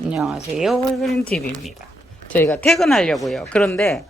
안녕하세요. 홀그린TV입니다. 저희가 퇴근하려고요. 그런데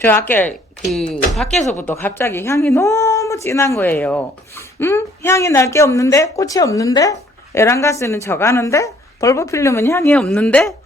저 아까 그 밖에서부터 갑자기 향이 너무 진한 거예요. 응? 향이 날 게 없는데? 꽃이 없는데? 에란가스는 져가는데? 벌버필름은 향이 없는데?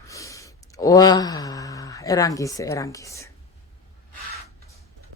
와, 에란기스, 에란기스.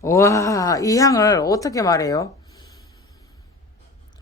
와, 이 향을 어떻게 말해요?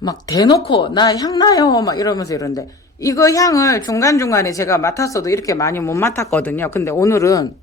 막 대놓고 나 향 나요 막 이러면서 이러는데 이거 향을 중간중간에 제가 맡았어도 이렇게 많이 못 맡았거든요. 근데 오늘은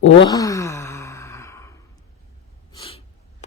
와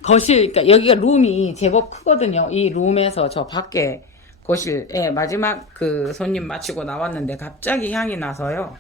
거실 그러니까 여기가 룸이 제법 크거든요. 이 룸에서 저 밖에 거실에 마지막 그 손님 마치고 나왔는데 갑자기 향이 나서요.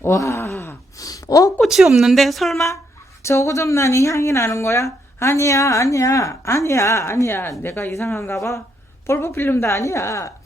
와, 어 꽃이 없는데 설마 저 호접란이 향이 나는 거야? 아니야, 아니야, 아니야, 아니야. 내가 이상한가 봐. 볼보 필름도 아니야.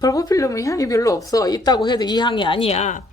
볼보 필름은 향이 별로 없어. 있다고 해도 이 향이 아니야.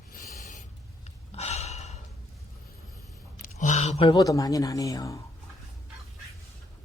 와, 벌보도 많이 나네요.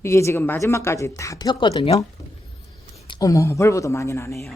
이게 지금 마지막까지 다 폈거든요. 어머, 벌보도 많이 나네요.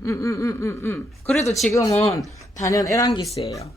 음, 음, 음, 음, 음. 그래도 지금은 단연 에란기스예요.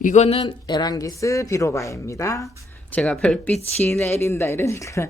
이거는 에란기스 비로바입니다. 제가 별빛이 내린다 이러니까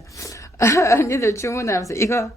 언니들 주문하면서 이거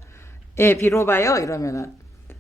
예 비로바요 이러면은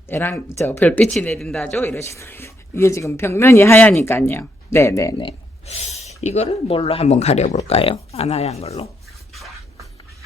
에랑 저 별빛이 내린다죠 이러시는 이게 지금 벽면이 하얘니까요. 네네네. 이거를 뭘로 한번 가려볼까요? 안 하얀 걸로.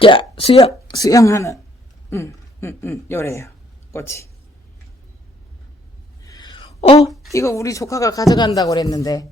자 수영 수영하는 음음 음 요래요 꽃이. 어 이거 우리 조카가 가져간다고 그랬는데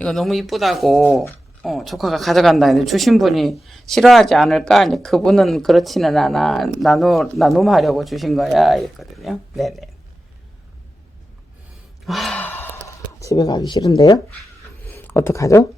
이거 너무 이쁘다고 어, 조카가 가져간다 했는데 주신 분이 싫어하지 않을까? 이제 그분은 그렇지는 않아. 나누, 나눔하려고 주신 거야. 이랬거든요. 네네. 아, 집에 가기 싫은데요? 어떡하죠?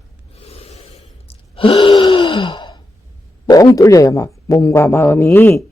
뻥 뚫려요, 막. 몸과 마음이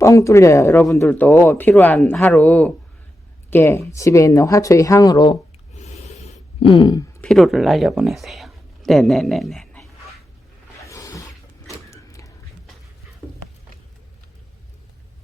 뻥 뚫려요. 여러분들도 필요한 하루, 이렇게 집에 있는 화초의 향으로, 음, 피로를 날려보내세요. 네네네네네.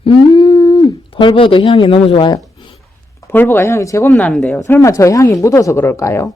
음, 벌버도 향이 너무 좋아요. 벌버가 향이 제법 나는데요. 설마 저 향이 묻어서 그럴까요?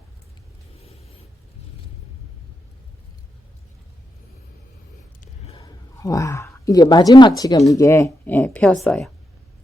와, 이게 마지막 지금 이게 예, 펴었어요.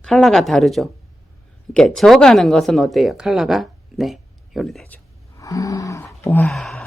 칼라가 다르죠. 이렇게 저가는 것은 어때요? 칼라가 네, 요리 되죠. 와.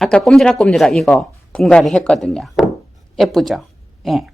아까 꼼지락꼼지락 이거 분갈이 했거든요. 예쁘죠? 예.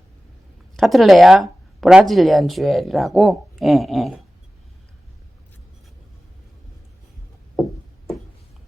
카틀레아 브라질리안 주엘이라고, 예, 예.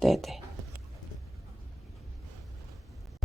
네네.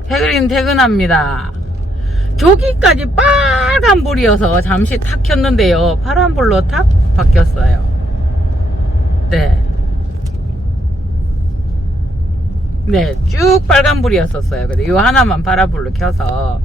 퇴근, 퇴근합니다. 저기까지 빨간 불이어서 잠시 탁 켰는데요. 파란 불로 탁 바뀌었어요. 네. 네, 쭉 빨간불이었었어요. 근데 이 하나만 파란불로 켜서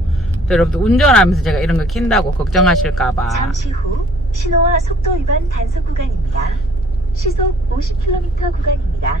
또 여러분들 운전하면서 제가 이런 거 킨다고 걱정하실까봐 잠시 후 신호와 속도 위반 단속 구간입니다. 시속 50km 구간입니다.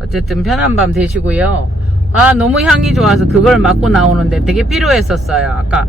어쨌든 편한 밤 되시고요. 아 너무 향이 좋아서 그걸 맡고 나오는데 되게 필요했었어요. 아까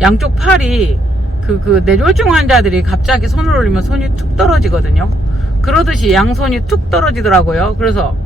양쪽 팔이 그, 그 뇌졸중 환자들이 갑자기 손을 올리면 손이 툭 떨어지거든요. 그러듯이 양손이 툭 떨어지더라고요. 그래서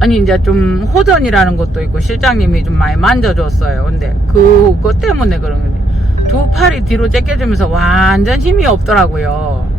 아니 이제 좀 호전이라는 것도 있고 실장님이 좀 많이 만져줬어요. 근데 그것 때문에 그런 거두 팔이 뒤로 째껴지면서 완전 힘이 없더라고요.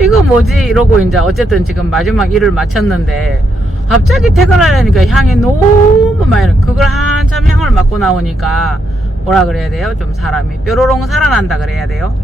이거 뭐지 이러고 이제 어쨌든 지금 마지막 일을 마쳤는데 갑자기 퇴근하려니까 향이 너무 많이 나. 그걸 한참 향을 맡고 나오니까 뭐라 그래야 돼요? 좀 사람이 뾰로롱 살아난다 그래야 돼요?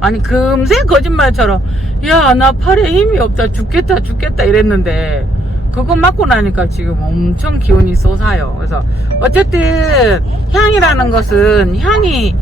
아니 금세 거짓말처럼 야 나 팔에 힘이 없다 죽겠다 죽겠다 이랬는데 그거 맞고 나니까 지금 엄청 기운이 솟아요. 그래서 어쨌든 향이라는 것은 향이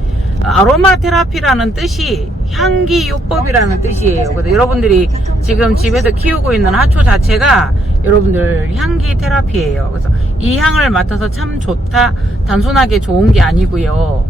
아로마 테라피라는 뜻이 향기 요법이라는 뜻이에요. 그래서 여러분들이 지금 집에서 키우고 있는 하초 자체가 여러분들 향기 테라피예요. 그래서 이 향을 맡아서 참 좋다. 단순하게 좋은 게 아니고요.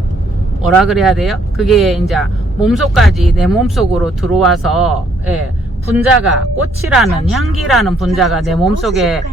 뭐라 그래야 돼요? 그게 이제 몸속까지 내 몸속으로 들어와서 예, 분자가 꽃이라는 향기라는 분자가 내 몸속에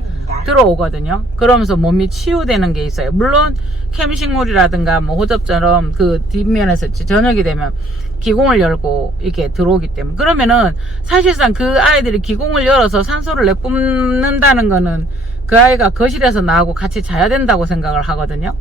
들어오거든요. 그러면서 몸이 치유되는 게 있어요. 물론 캠식물이라든가 뭐 호접처럼 그 뒷면에서 저녁이 되면 기공을 열고 이렇게 들어오기 때문에 그러면은 사실상 그 아이들이 기공을 열어서 산소를 내뿜는다는 거는 그 아이가 거실에서 나하고 같이 자야 된다고 생각을 하거든요.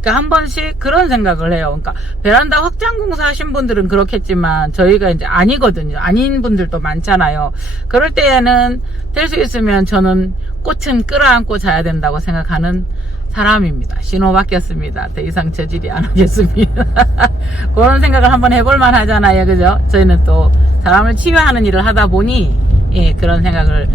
그러니까 한 번씩 그런 생각을 해요. 그러니까 베란다 확장 공사 하신 분들은 그렇겠지만 저희가 이제 아니거든요. 아닌 분들도 많잖아요. 그럴 때에는 될 수 있으면 저는 꽃은 끌어안고 자야 된다고 생각하는 사람입니다. 신호 바뀌었습니다. 더 이상 저질이 안 하겠습니다. 그런 생각을 한번 해볼 만 하잖아요. 그죠? 저희는 또 사람을 치유하는 일을 하다 보니 예, 그런 생각을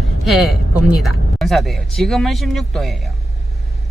해 봅니다. 반사돼요. 지금은 16도예요.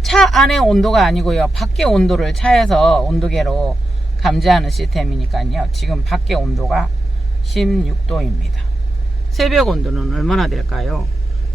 차 안의 온도가 아니고요. 밖의 온도를 차에서 온도계로 감지하는 시스템이니까요. 지금 밖의 온도가 16도입니다. 새벽 온도는 얼마나 될까요?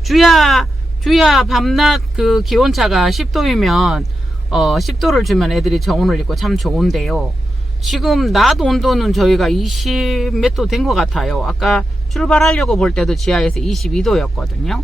주야 주야 밤낮 그 기온차가 10도이면 어 10도를 주면 애들이 저온을 입고 참 좋은데요. 지금 낮 온도는 저희가 20 몇 도 된 것 같아요. 아까 출발하려고 볼 때도 지하에서 22도였거든요.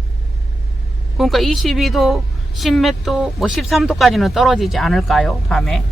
그러니까 22도, 10몇 도, 뭐 13도까지는 떨어지지 않을까요? 밤에.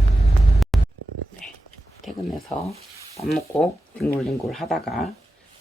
네, 퇴근해서 밥 먹고 뒹굴뒹굴 하다가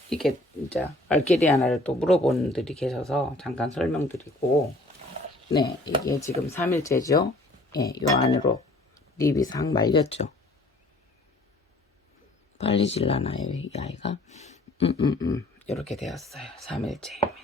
이게 이제 알게리 하나를 또 물어보는 분들이 계셔서 잠깐 설명드리고 네, 이게 지금 3일째죠. 예, 요 안으로 립이 싹 말렸죠. 빨리 질라나요, 이 아이가? 음, 음, 음. 이렇게 되었어요. 3일째입니다.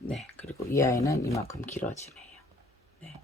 네, 그리고 이 아이는 이만큼 길어지네요. 네.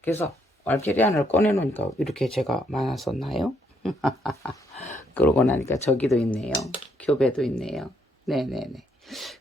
그래서 왈케리 안을 꺼내놓으니까 이렇게 제가 많았었나요? 그러고 나니까 저기도 있네요. 교배도 있네요. 네네네.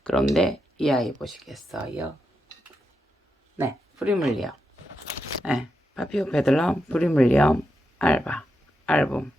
그런데 이 아이 보시겠어요? 네, 프리물리엄. 네, 파피오 페들럼, 프리물리엄, 알바, 알붐.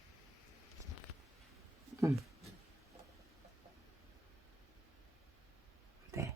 음. 네.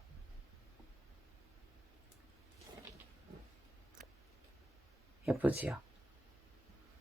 예쁘지요?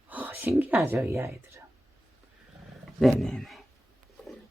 어, 신기하죠, 이 아이들은. 네네네.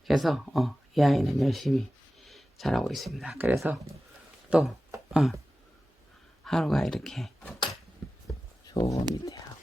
그래서, 어, 이 아이는 열심히 잘하고 있습니다. 그래서 또, 어, 하루가 이렇게 좋은 밑에하고.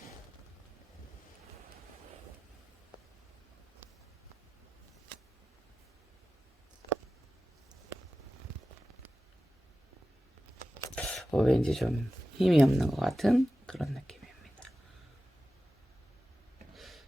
어, 왠지 좀 힘이 없는 것 같은 그런 느낌입니다.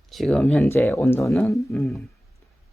지금 현재 온도는 음,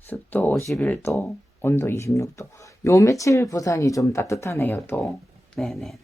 습도 51도, 온도 26도. 요 며칠 부산이 좀 따뜻하네요, 또. 네네네네.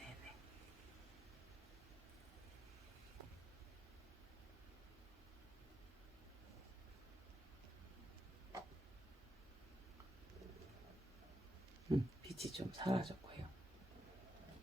음, 빛이 좀 사라졌고요.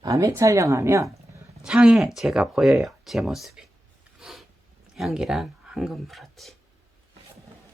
밤에 촬영하면 창에 제가 보여요. 제 모습이. 향기란 황금 브러치.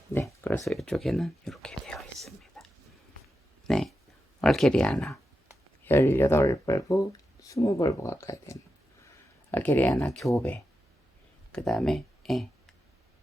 네, 그래서 이쪽에는 이렇게 되어 있습니다. 네, 얼케리아나 18벌브, 20벌브 가까이 되는 얼케리아나 교배. 그 다음에 예,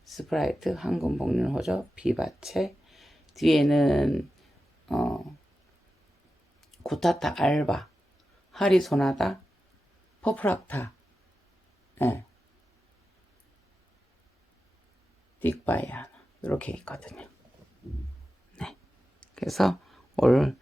스프라이트, 황금 복륜 호접, 비바체. 뒤에는 어, 구타타 알바, 하리 소나다, 퍼프락타, 예. 딕바이 하나 이렇게 있거든요. 네. 그래서 오늘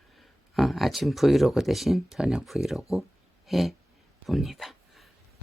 어, 아침 브이로그 대신 저녁 브이로그 해 봅니다.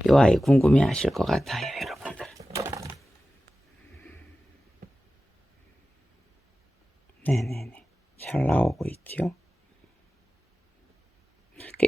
이 아이 궁금해 하실 것 같아요, 여러분들. 네네네. 잘 나오고. 그러니까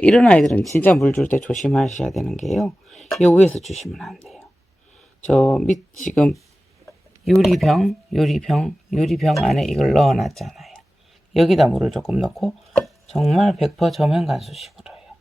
이런 아이들은 진짜 물 줄 때 조심하셔야 되는 게요. 이 위에서 주시면 안 돼요. 저 밑 지금 유리병, 유리병, 유리병 안에 이걸 넣어놨잖아요. 여기다 물을 조금 넣고 정말 100% 저면 간수식으로 해요.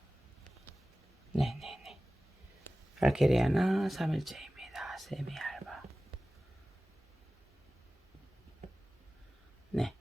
네네네. 알게리아나 3일째입니다. 세미 알바. 네.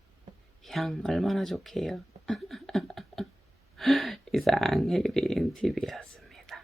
향 얼마나 좋게요. 이상 해그린 TV였습니다.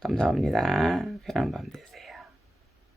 감사합니다. 편한 밤 되세요.